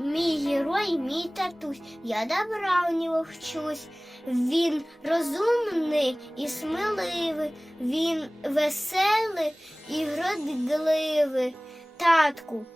Мій герой, мій татусь, я добра у нього вчусь. Він розумний і сміливий, він веселий і вродливий. Татку,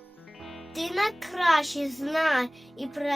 ти найкраще знай і про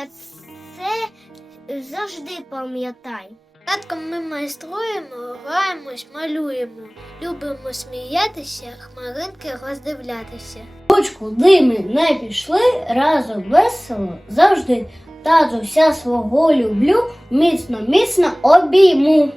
це завжди пам'ятай. Татком ми майструємо, граємось, малюємо, любимо сміятися, хмаринки роздивлятися. Хоч куди ми не пішли, разом весело завжди. Тату вся свого люблю, міцно, міцно обійму.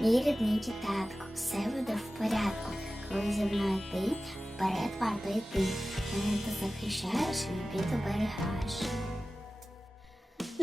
Мій рідненький татко, все буде в порядку. Коли зі мною ти, вперед варто йти. Мене ти захищаєш і від оберігаєш.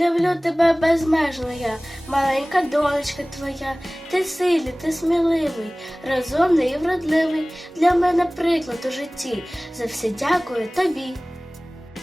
Люблю тебе безмежно я, маленька донечка твоя. Ти сильний, ти сміливий, розумний і вродливий. Для мене приклад у житті. За все дякую тобі.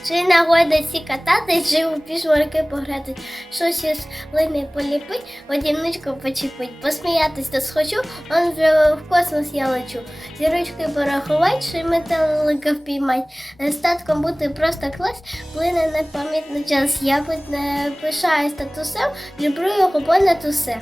Чи нагодиться катати, чи у пішмарки пограти, щось із лини поліпить, водяничку почепить, посміятись то схочу, он вже в космос я лечу. Зірочки порахувати, чи метелика впіймать. З татком бути просто клас, плине непомітний час. Я будь не пишаюсь татусем, люблю його понад усе.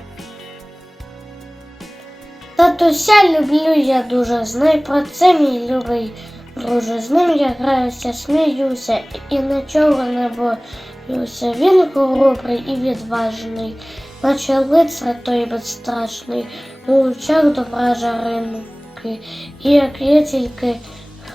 Татуся люблю я дуже, знай про це мій любий друже. З ним я граюся, сміюся і нічого не боюся. Він хоробрий і відважний, наче лицар той безстрашний, у очах добра жаринки, і як є тільки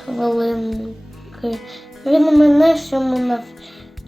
хвилинки. Він мене всьому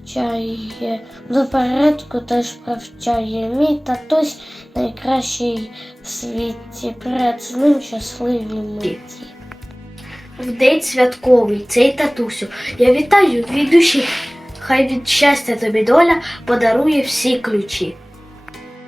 навчає, до порядку теж привчає. Мій татусь найкращий в світі, перед з ним щасливі миті. В день святковий цей татусю. Я вітаю від душі. Хай від щастя тобі доля подарує всі ключі.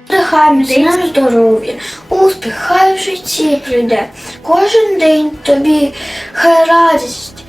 Нехай міцне здоров'я, успіх хай в житті прийде. Кожен день тобі хай радість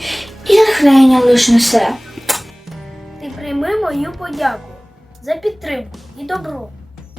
і натхнення лиш несе. Ти прийми мою подяку за підтримку і добро.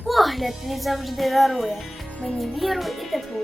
Погляд твій завжди дарує мені віру і тепло.